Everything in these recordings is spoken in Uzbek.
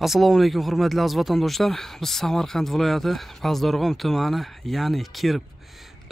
assalomu alaykum hurmatli aziz vatandoshlar. Biz samarqand viloyati pazdarg'om tumani ya'ni kirib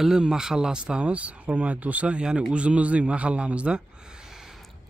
ilm mahallasidamiz. Hurmatli do'stlar ya'ni o'zimizning mahallamizda.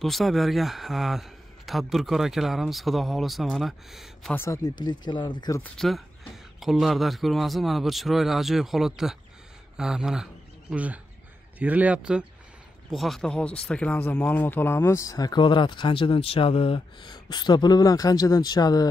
Do'stlar bu yerga tadbirkor akalarimiz xudo xohlasa mana fasadniy plitkalarni kiritibdi. Qo'llari dard ko'rmasin mana bir chiroyli ajoyib holatda mana уже terilyapti bu haqda hozir ustakilarimizdan ma'lumot olamiz. Kvadrat qanchadan tushadi? Usta puli bilan qanchadan tushadi?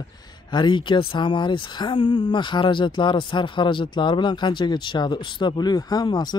Arika samaris hamma xarajatlari sarf xarajatlari bilan qanchaga tushadi? Usta puli hammasi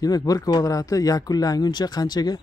demak bir kvadrati yakunlanguncha qanchaga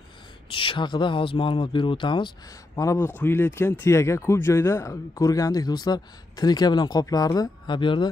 tushishi haqida hozir ma'lumot berib o'tamiz. Mana bu quyilayotgan tiyaga ko'p joyda ko'rgandik do'stlar tinka bilan qoplardi. Ha bu yerda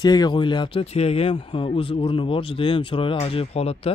tiyaga qo'yilyapti. Tiyaga ham o'z o'rni bor judayam chiroyli ajoyib holatda.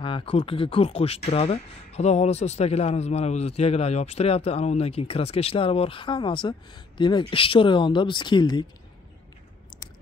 Ko'rkiga ko'rk qo'shib turadi. Xudo xohlasa ustakilarimiz mana o'zi tiyagalar yopishtiryapti. Ana undan keyin kraska ishlari bor. Hammasi demak ish jarayonida biz keldik.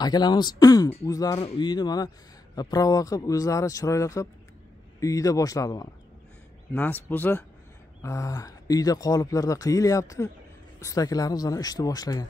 Akalarimiz o'zlarini uyini mana e, pravo qilib o'zlari chiroyli qilib uyida boshladi mana. Nasib bo'lsa a, uyda qoliplarda qiyilyapti. Ustakilarimiz mana ishni boshlagan.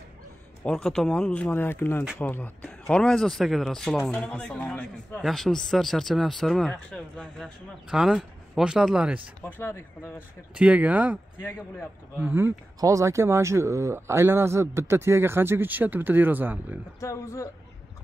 Orqa tomoni o'zi mana yakunlanib chiqyapti hormaysiz ustakalar assalomu alaykum. Assalomu alaykum. Yaxshimisizlar charchamayapsizlarmi? Yaxshi bizlar yaxshimi? Qani boshladilaringiz? Boshladik xudoga shukur tiyaga ha? tiyaga bo'lyapti bu Mhm. hozir aka mana shu e, aylanasi bitta tiyaga qanchaga tushyapti bitta derazani bitta o'zi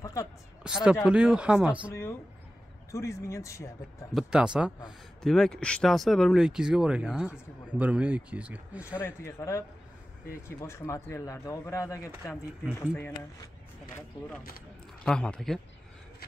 faqat Usta puliyu usta hammasi. puliyu to'rt yuz mingga tushyapti bitta bittasi demak uchtasi bir million ikki yuzga bor ekan bir million ikki yuzga sharoitiga qarab yoki boshqa materiallarni olib beradi agar bittani yetmay Mhm. qolsa yana. Rahmat aka.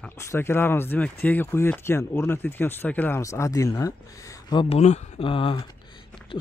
Ha, ustakalarimiz demak tiyaga qo'yayotgan o'rnatayotgan ustakalarimiz adilni va buni e,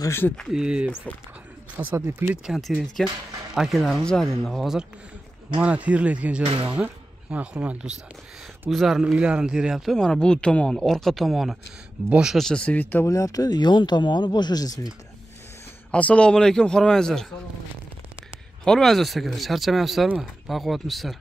g'ishtni e, fa- fasadniy plitkani terayotgan akalarimiz adilni hozir mana terilayotgan jarayoni mana hurmatli do'stlar o'zlarini uylarini teryapti. Mana bu tomoni orqa tomoni boshqacha svetda bo'lyapti yon tomoni boshqacha svetda assalomu alaykum hormaysizlar hormaysizlar ustakalar charchamayapsizlarmi? Baquvvatmisizlar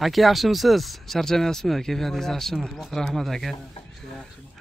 aka yaxshimisiz? Charchamayapsizmi? Kayfiyatingiz yaxshimi? Rahmat aka.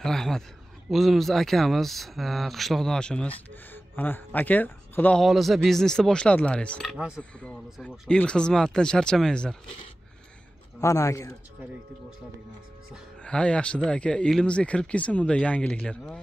Rahmat. O'zimizni akamiz e, qishloqdoshimiz mana aka xudo xohlasa biznesni boshladilaringiz. Nasib xudo xohlasa boshladik. El xizmatdan charchamaysizlar. Mana aka. ha yaxshida aka. Elimizga kirib kelsin bunday yangiliklar. Ha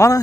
mana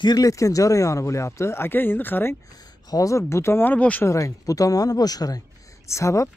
terilayotgan jarayoni bo'lyapti. Aka endi qarang hozir bu tomoni boshqa rang bu tomoni boshqa rang sabab?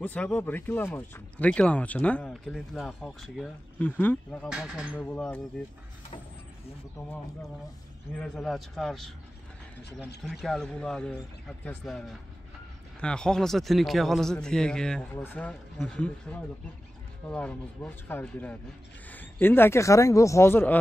Bu sabab reklama uchun. Reklama uchun ha? Ha klientlar xohishiga Mhm. bunaqa fasonda bo'ladi deb. Bu tomonda mana derazalar chiqarish masalan tunikali bo'ladi atkaslari ha xohlasa tunuka xohlasa tiyaga xohlasa shunday chiroyli qilib ustalarimiz bor chiqarib beradi. Endi aka qarang bu hozir e,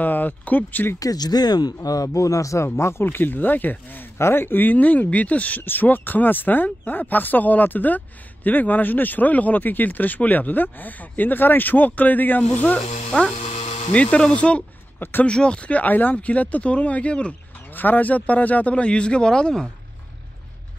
ko'pchilikka judayam e, bu narsa ma'qul keldida aka. Qarang uyning beti sh- shuva qilmasdan paxsa holatida demak mana shunday chiroyli holatga keltirish bo'lyaptida. Endi qarang shuvoq qiladigan bo'lsa metri misol qimshuvoqniki aylanib keladida to'g'rimi aka bir xarajat parajati bilan yuzga boradimi?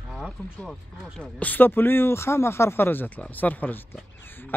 Ha qumshoq boshadi. Usta puliyu hamma xarf xarajatlar sarf xarajatlar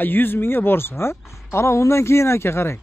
yuz mingga borsa ha? Ana undan keyin aka qarang.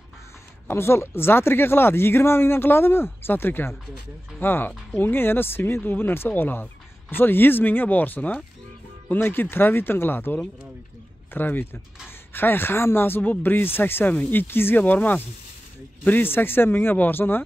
Misol zatrika qiladi yigirma mingdan qiladimi zatrikani ha unga yana sement u bu narsa oladi. Misol yuz mingga borsin ha? Undan keyin travitin qiladi to'g'rimi? Travitin. Hay hammasi bu bir yuz sakson ming ikki yuzga bormasin. Bir yuz sakson mingga borsin ha?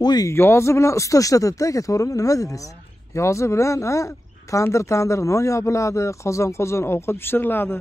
U yozi bilan usta ishlatadida aka to'g'rimi? Nima dedingiz? Yozi bilan ha? Tandir tandir non yopiladi qozon qozon ovqat pishiriladi.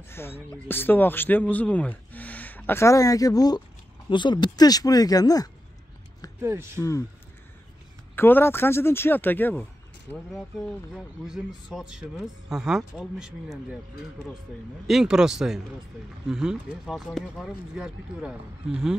Usta boqishda ham o'zi bo'lmaydi. A qarang aka bu misol bitta ish bo'lar ekanda. Bitta ish. Hmm. kvadrat qanchadan tushyapti aka bu? Kvadrati biz o'zimiz sotishimiz aha. oltmish mingdan deyapti. Eng prostayini eng prostoyi prostayi Mhm, keyin fasonga qarab o'zgarib ketaveradi mhm.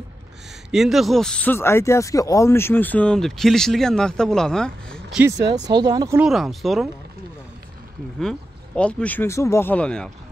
endi xo'p siz aytyapsizki oltmish ming so'm deb kelishilgan narxda bo'ladi ha kelsa savdoni qilaveramiz to'g'rimi. Oltmish ming so'm baholanyapti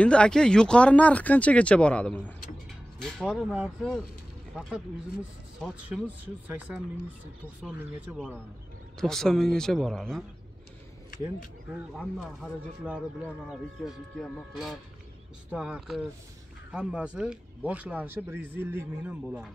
endi aka yuqori narx qanchagacha boradi buni? Yuqori narxi faqat o'zimiz sotishimiz shu sakson ming to'qson minggacha boradi. To'qson minggacha boradi. Keyin bu hamma xarajatlari bilan mana rika rika maqlar usta haqi hammasi boshlanishi bir yuz ellik mingdan bo'ladi.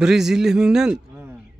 Bir yuz ellik mingdan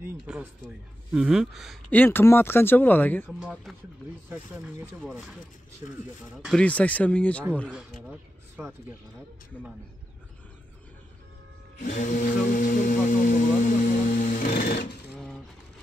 eng Mhm. Eng qimmati qancha bo'ladi aka? Qimmati bir yuz sakson minggacha boradi ishimizga qarab. bir yuz sakson minggacha bor qarab sifatiga qarab nimani?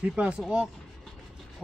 Tepasi oq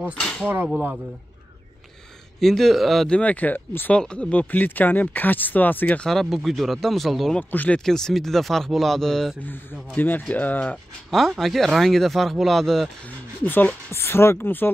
osti qora bo'ladi endi e, demak misol bu plitkani ham kачествосiga qarab bu kuydiradida misol to'g'rimi? Qo'shilayotgan smitida farq bo'ladi. Demak e, ha? Aka rangida farq bo'ladi. Misol surok misol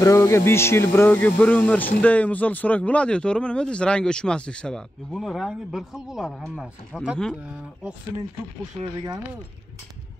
birovga besh yil birovga bir umr shunday misol surok bo'ladiyu to'g'rimi? Nima deysiz? Rangi o'chmaslik sababi E, buni rangi bir xil bo'ladi hammasi. Faqat Mhm. e, oq sement ko'p qo'shiladigani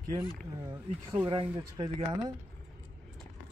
keyin e, ikki xil rangda chiqadigani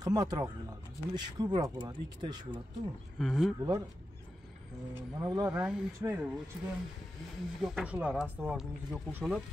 qimmatroq bo'ladi buni ishi ko'proq bo'ladi. Ikkita ish bo'ladida bu. Mhm. bular e, mana bular rangi o'chmaydi. Bu ichiga ham o'ziga qo'shiladi rastvorni o'ziga qo'shilib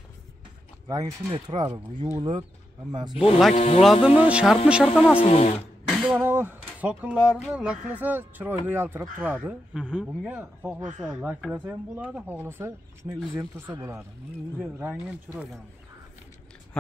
rangi shunday turadi. Bu yuvilib hammasi. Bu lak bo'ladimi? Shartmi shart emasmi bunga? Endi mana bu sokinlarini laklasa chiroyli yaltirab turadi. Mhm. bunga xohlasa laklasa ham bo'ladi xohlasa shunday o'zi ham tursa bo'ladi. O'zi rangi ham chiroyli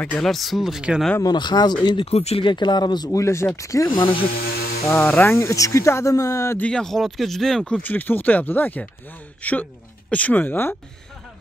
akalar silliq ekan a mana hozir endi ko'pchilik akalarimiz o'ylashyaptiki mana shu rangi uchib ketadimi degan holatga juda yam ko'pchilik to'xtayaptida aka. Shu- uchmaydi a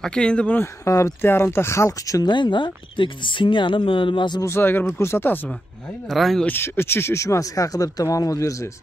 aka endi buni bitta yarimta xalq uchunda endi bitta ikkita singanimi nimasi bo'lsa agar bir ko'rsatasizmi? Mayli rangi uchish uchmaslik haqida bitta ma'lumot bersangiz.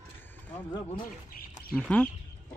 Buni Mhm,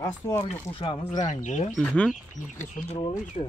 rastvorga qo'shamiz rangni. Mhm. Sindirib olaylikda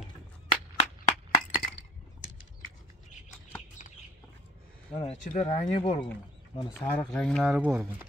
mana ichida rangi bor buni. Mana sariq ranglari bor buni.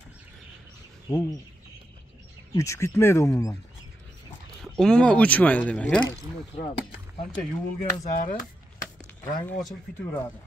Bu uchib ketmaydi umuman. Umuman uchmaydi demak a shunday turadi. Qancha yuvilgan sari rangi ochilib ketaveradi.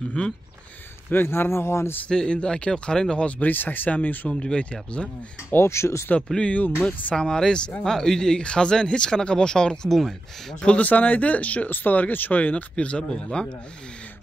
Mhm. demak narnavonisi endi aka qaranglar hozir bir yuz sakson ming so'm deb aytyapmiz a olib shu usta puliyu miq samaris ha uyda xazin hech qanaqa bosh og'riqi bo'lmaydi. Pulni sanaydi shu ustalarga choyini qilib bersa bo'ldi a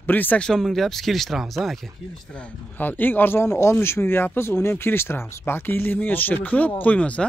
bir yuz sakson ming deyapmiz kelishtiramiz a aka. Kelishtiramiz. Hozir eng arzoni oltmish ming deyapmiz uni ham kelishtiramiz. Balki ellik mingga tushar ko'p qo'ymasa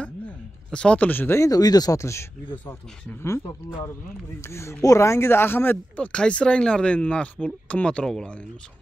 sotilishida endi uyda sotilishi. Uyda sotilishi. Mhm. pullari bilan bir yuz ellik u rangida ahamiyat qaysi ranglarda endi narx qimmatroq bo'ladi endi misol?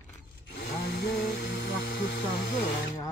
Rangi vaqt ko'rsatamiz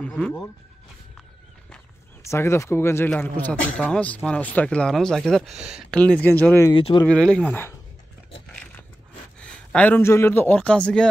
Mhm. bor bo'lgan joylarni ko'rsatib o'tamiz. Mana usta akalarimiz akalar qilinayotgan jarayonga e'tibor beraylik mana ayrim joylarda orqasiga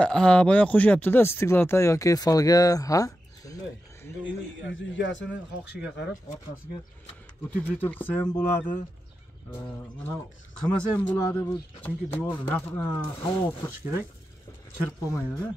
boya qo'shyaptida stiklota yoki folga ha? Shunday. Endi egasini xohishiga qarab orqasiga utepletel qilsa ham bo'ladi. Mana qilmasa ham bo'ladi bu chunki devorni e, havo olib turishi kerak. Chirib qolmaydida.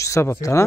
Shu sababdan a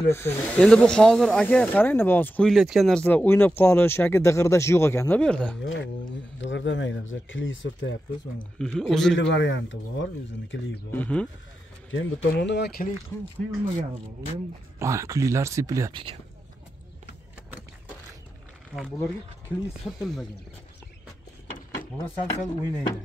endi bu hozir aka qarangda hozir qo'yilayotgan narsalar o'ynab qolish yoki dig'irdash yo'q ekanda bu yerda. Yo'q bu dig'irdamaydi. Biz kli surtyapmiz mana. Mhm, o'zini varianti bor o'zini kli bor. Mhm. keyin bu tomonda mana kli quy- quyilmagani bor. U mana kulilar sepilyapti ekan. Bularga kli surtilmagan bular sal sal o'ynaydi.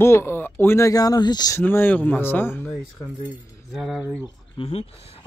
Bu o'ynagani hech nima yo'q emas a unda hech qanday zarari yo'q Mhm.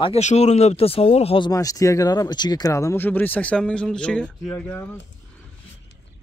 aka shu o'rinda bitta savol hozir mana shu tiyagalar ham ichiga kiradimi o'sha bir yuz sakson ming so'mni ichiga Yo'q, tuyagani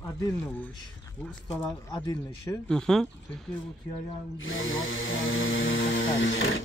отдельно bu ish bu ustalar отдельно ishi Mhm. chunki bu tuyagani o'zlari yopiq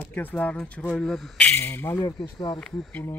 откazlarni chiroylab e, malyarka ishlari ko'p buni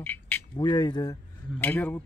bo'yaydi agar bu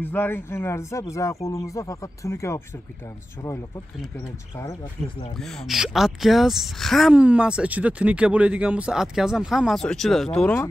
o'zlaring qilinglar desa bizlar qo'limizda faqat tunuka yopishtirib ketamiz. Chiroyli qilib tunikadan chiqarib откazlarni shu atkaz hammasi ichida tunika bo'ladigan bo'lsa atkaz ham hammasi ichida to'g'rimi?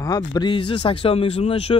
aha bir yuz sakson ming so'mdan shu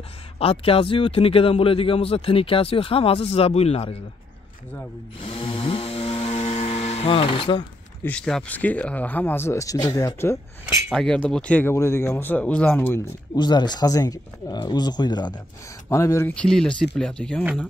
atkaziyu tunikadan bo'ladigan bo'lsa tunikasiyu hammasi sizlar bo'yinlaringizda. Bizlar bu mana do'stlar eshityapmizki e, hammasi ichida deyapti. Agarda bu tega bo'ladigan bo'lsa o'zlarini bo'yinida o'zlaringiz xazin e, o'zi qo'ydiradi. Deyapti. mana bu yerga kililar sepilyapti ekan mana.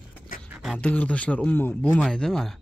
Mana dig'irdashlar umuman bo'lmaydi mana.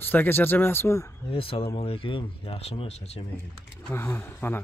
Usta aka charchamayapsizmi assalomu alaykum. Yaxshimi charchamagan Aha, mana.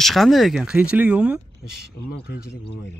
Ish qanday ekan? Qiyinchilik yo'qmi? Ish umuman qiyinchilik bo'lmaydi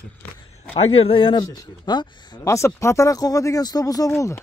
cho'tka. agarda yana ha? Masalan pataloq qo'yadigan stol bo'lsa bo'ldi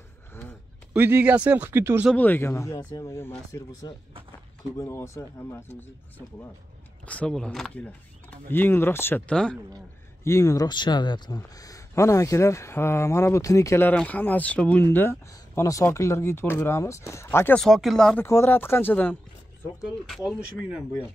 uyni egasi ham qilib ketaversa bo'lar ekan egasi ham agar master bo'lsa kubini olsa hammasi o'zi qilsa bo'ladi. Qilsa bo'ladi yengilroq tushadida Ha. yengilroq. Tushadi deyapti. Mana akalar mana bu tinikalar ham hammasi shular bo'yinda mana sokillarga yetib beramiz aka sokillarni kvadrati qanchadan? Sokol oltmish mingdan bu ham.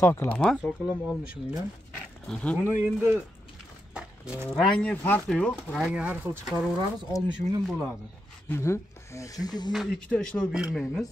Sokil ham ha? Sokol ham oltmish mingdan. Buni endi e, rangi farqi yo'q. Rangi har xil chiqaraveramiz. Oltmish mingdan bo'ladi Mhm. E, chunki bunga ikkita ishlov bermaymiz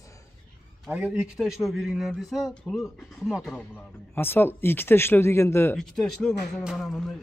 agar ikkita ishlov beringlar desa puli qimmatroq bo'ladi masal ikkita ishlov deganda ikkita ishlov masalan mana bunday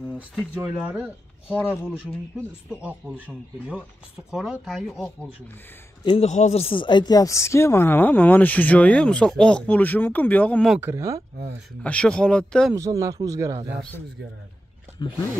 e, stik joylari qora bo'lishi mumkin usti oq bo'lishi mumkin. Yo usti qora tagi oq bo'lishi mumkin. Endi hozir siz aytyapsizki mana mana shu joyi misol oq bo'lishi mumkin bu yog'i mokr ha? Ha shunday. Shu holatda misol narxi o'zgaradi. Narsa o'zgaradi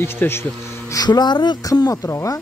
ikkita ishlov. Shulari qimmatroq ha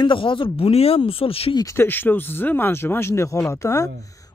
endi hozir buni ham misol shu ikkita ishlovsizni mana shu mana shunday holati ha.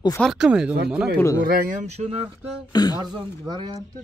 U farq qilmaydi umuman ha bu pulida rang ham shu narxda arzon varianti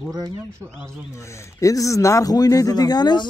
bu rang ham shu arzon varianti endi siz narxi o'ynaydi deganingiz.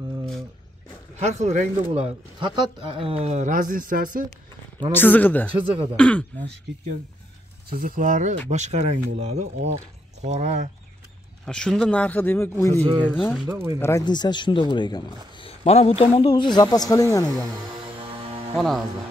E, har xil rangda bo'ladi. Faqat e, mana bu Chizig'ida. chizig'ida. Mana shu ketgan chiziqlari boshqa rang bo'ladi. Oq qora shunda narxi demak o'ynaydi shunda o'ynaydi shunda bo'lar ekan. Mana mana bu tomonda o'zi zapas qilingan ekan. Mana mana hozir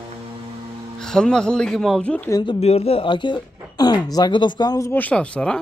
xilma xilligi mavjud. Endi bu yerda aka zagodovkani o'zi boshlabsizlar ha?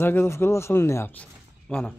Zagodovkalar qilinyapti. Mana.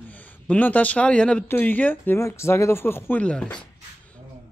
Bundan tashqari yana bitta uyga demak zagodovka qilib qo'ydilaringiz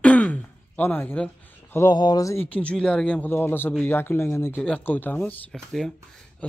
ana akalar xudo xohlasa ikkinchi uylariga ham xudo xohlasa bu yakunlangandan keyin u yoqqa o'tamiz. U yoqda ham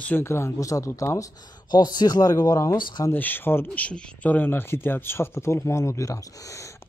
syomkalarni ko'rsatib o'tamiz hozir sexlarga boramiz. Qanday ish hor- ish jarayonlar ketyapti? Shu haqida to'liq ma'lumot beramiz.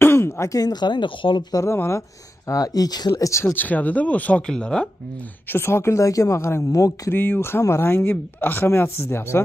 Aka endi qarangda qoliplarda mana ikki xil uch xil chiqyaptida bu sokillar a? Shu sokilda aka mana qarang mokriyu hamma rangi ahamiyatsiz deyapsiz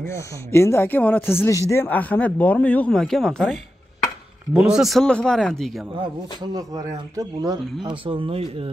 endi aka mana tizilishida ham ahamiyat bormi yo'qmi aka mana qarang? Bunisi silliq varianti ekan ha bu silliq varianti. Bular основной e,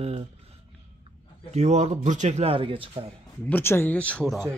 devorni burchaklariga chiqadi burchagiga chiqaveradi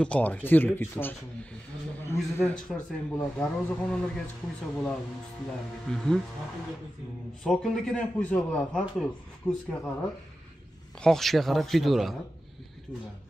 yuqori terilib mumkin. o'zidan chiqarsa ham bo'ladi. Darvozaxonalarga qo'ysa bo'ladi ustilariga Mhm. sokilnikini ham qo'ysa bo'ladi. Farqi yo'q vkusga qarab. Xohishga qarab ketaveradi. ketaveradi.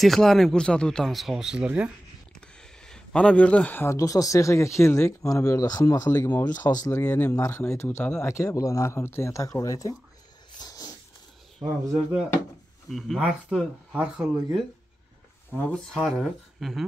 sexlarni ham ko'rsatib o'tamiz hozir sizlarga. Mana bu yerda do'stlar sexiga keldik. Mana bu yerda xilma xilligi mavjud. Hozir sizlarga yana ham narxini aytib o'tadi. Aka bular narxini bitta yana takror ayting mana bizlarda narxni har xilligi mana bu sariq Mhm.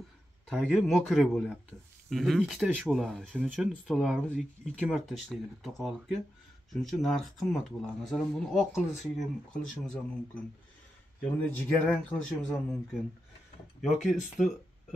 tagi mokri bo'lyapti. Endi ikkita ish bo'ladi. Shuning uchun ustalarimiz ik- ikki marta ishlaydi bitta qolipga. Shuning uchun narxi qimmat bo'ladi. Masalan buni oq qilishi- qilishimiz ham mumkin. Yo bunday jigarrang qilishimiz ham mumkin. Yoki usti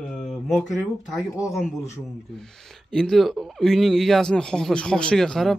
e, mokri bo'lib tagi oq ham bo'lishi mumkin. Endi uyning egasini xohlash xohishiga qarab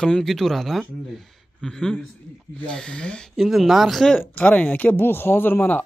qilinib ketaveradi shunday. Mhm. Endi narxi qarang aka bu hozir mana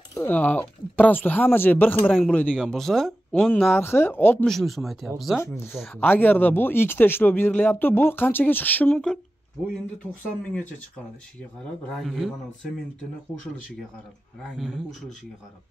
prosto hamma joy bir xil rang bo'ladigan bo'lsa uni narxi oltmish ming so'm aytyapmiz a 60 ming sotilishi. agarda bu ikkita ishlov berilyapti bu qanchaga chiqishi mumkin bu endi to'qson minggacha chiqadi ishiga qarab rangi mana sementini qo'shilishiga qarab rangini qo'shilishiga qarab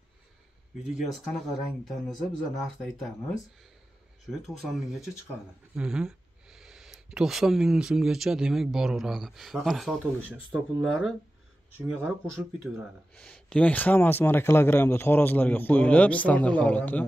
uyni egasi qanaqa rang tanlasa biz narxni aytamiz shu to'qson minggacha chiqadi. To'qson ming so'mgacha demak boraveradi. Faqat sotilishi stopullari shunga qarab qo'shilib ketaveradi. Demak hammasi mana kilogrammda tarozilarga qo'yilib standart holatda.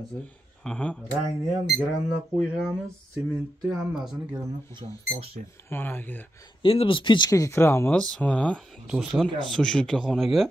rangni ham grammlab qo'yamiz sementni hammasini grammlab qo'shamiz toshni mana akalar endi biz pechkaga kiramiz mana do'stlar sushilka xonaga.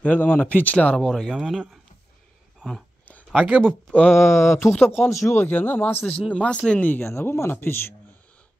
Bu yerda mana pechlari bor ekan mana. Aka bu e, to'xtab qolish yo'q ekanda maslenniy ekanda bu mana pech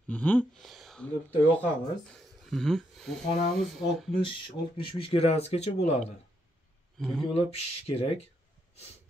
Bunda bitta yoqamiz bu xonamiz oltmish oltmish besh gradusgacha bo'ladi chunki ular pishishi kerak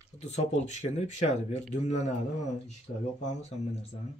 xuddi sopol pishganda pishadi bu yer dumlanadi mana eshiklar yopamiz hamma narsani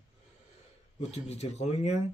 утеплитель qilingan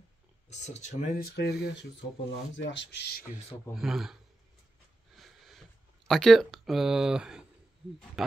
issiq chiqmaydi hech qayerga. Shu sopollarimiz yaxshi pishishi kerak sopol Mana. aka e,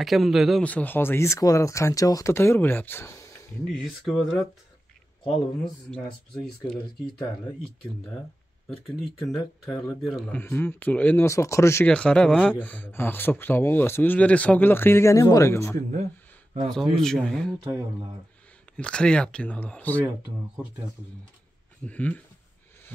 aka bundayda misol hozir yuz kvadrat qancha vaqtda tayyor bo'lyapti? Endi yuz kvadrat qolibimiz nasib bo'lsa kvadratga yetarli ikki kunda bir kunda ikki kunda tayyorlab beriladi. Endi masalan qurishiga qarab ha? Hisob o'zi bu yerga sokinlar qiyilgani ham bor ekan. uch kunda quyilgani ham bu tayyorlari endi qiriyapti endi xudo xohlasa. quriyapti mana qurityapmiz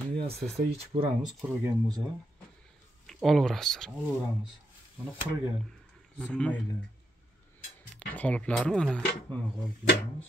endi asta asta yechib ko'ramiz qurigan bo'lsa. Olaverasizlar olaveramiz. Mana qurigan sinmaydi. Qoliplari mana mana qoliplarimiz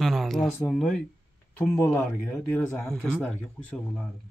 hozir. основной tumbalarga deraza hamkaslariga quysa bo'lardi.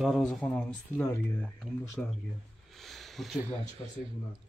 Darvozaxonani ustunlariga yonboshlariga burchaklarni chiqarsak bo'lardi.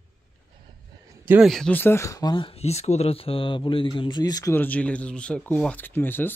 Demak do'stlar mana yuz kvadrat e, bo'ladigan bo'lsa yuz kvadrat joylaringiz bo'lsa ko'p vaqt kutmaysiz.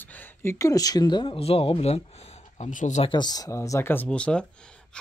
Ikki kun uch kunda uzog'i bilan a, misol zakaz a, zakaz bo'lsa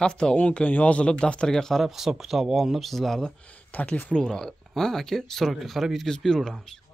hafta o'n kun yozilib daftarga qarab hisob kitob olinib sizlarni taklif qilaveradi. Ha aka срокка qarab yetkazib beraveramiz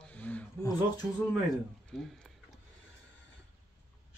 bu uzoq cho'zilmaydi.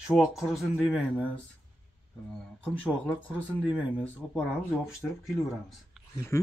Shuvoq qurisin demaymiz. E, qumshuvoqlar qurisin demaymiz. Olib boramiz yopishtirib kelaveramiz Mhm.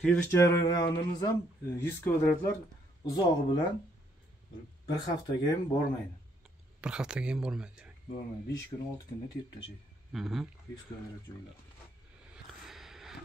terish jarayonimiz ham e, yuz kvadratlar uzog'i bilan bir haftaga ham bormaydi. Bir haftaga ham bo'lmaydi bormaydi. Besh kun olti kunda terib tashlaydi. Mhm. yuz kvadrat joylar.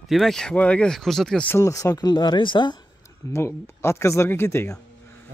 Demak boyagi ko'rsatgan silliq sokinlaringiz ha? Bu откazlarga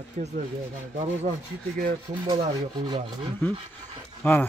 откazlarga mana darvozani chetiga tumbalarga qo'yiladi. Mana.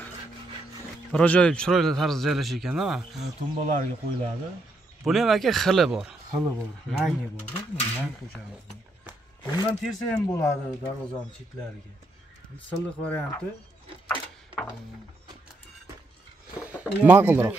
Bir ajoyib chiroyli tarzda joylashgan ekanda mana tumbalarga qo'yiladi. Buni ham aka? Xili bor. Xili bor. Rangi bor rang qo'shamiz bundan tersa ham bo'ladi darvozani chetlariga. Silliq varianti. Ma'qulroq.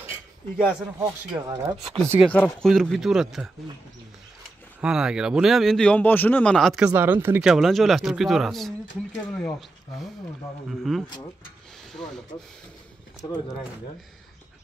egasini xohishiga qarab fuklisiga qarab qo'ydirib ketaveradida mana akalar buni ham endi yonboshini mana откazlarini tinka bilan joylashtirib ketaverasiz tunuka bilan darvozaga Mhm. chiroyli qilib chiroyli rangda.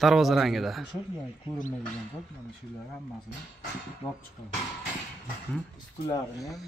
Darvoza rangida. Ko'rinmaydigan qilib mana shular hammasini yopib chiqamiz. Ustilarini. Ham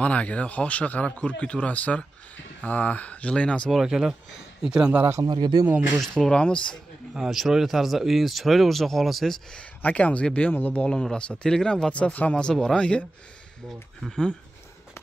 mana akalar xohishga qarab ko'rib ketaverasizlar Ha, jilaynasi bor akalar. Ekranda raqamlarga bemalol murojaat qilaveramiz chiroyli tarzda uyingiz chiroyli bo'lsa xohlasangiz akamizga bemalol bog'lanaverasiz telegram whatsapp hammasi bor aka? Bor.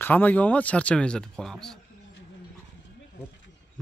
Hammaga omad charchamanglar deb qolamiz.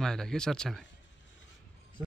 Mayli aka charchamang